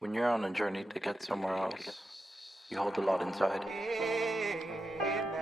When you're on a journey to get somewhere else, you hold a lot inside.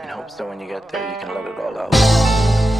In hopes that when you get there, you can let it all out.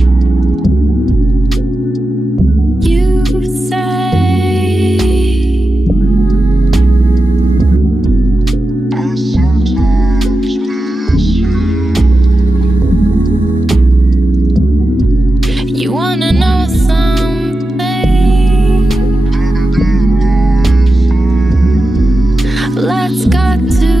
Let's go to